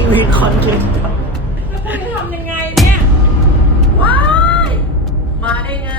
ชีวิตคอนเทนต์แล้วกูจะทำยังไงเนี่ย ว้าย มาได้ไง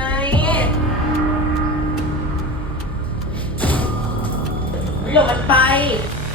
เดี๋ยวมันไป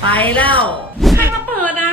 ไปแล้ว ใครมาเปิดนะ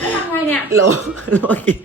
จะทำไงเนี่ยแล้วแล้วเมื่อกี้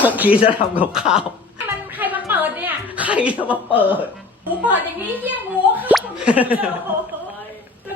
เมื่อกี้จะทำกับข้าว มันใครมาเปิดเนี่ยใครจะมาเปิด กูเปิดอย่างนี้เยี่ยงงูเข้าแล้ว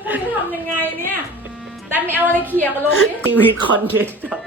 กูจะทำยังไงเนี่ยดัน ไม่เอาอะไรเขี่ยมาลงนี่ชีวิตคอนเทนต์ครับ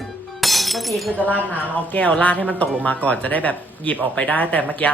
เมื่อกี้คือจะราดน้ำเอาแก้วราดให้มันตกลงมาก่อนจะได้แบบหยิบออกไปได้แต่เมื่อกี้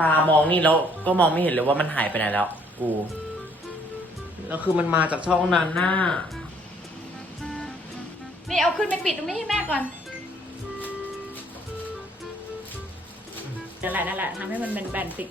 ตามองนี่แล้วก็มองไม่เห็นเลยว่ามันหายไปไหนแล้ว กูแล้วคือมันมาจากช่องนั้นน่านี่เอาขึ้นไปปิดตรงนี้ให้แม่ก่อนนั่นแหละนั่นแหละทำให้มันเป็นแบนติก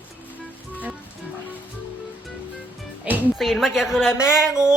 เองซีนเมื่อกี้คืออะไรแม่งู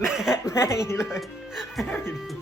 แม่แม่อย่างนี้เลยแม่อย่างนี้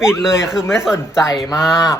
ปิดเลยคือไม่สนใจมาก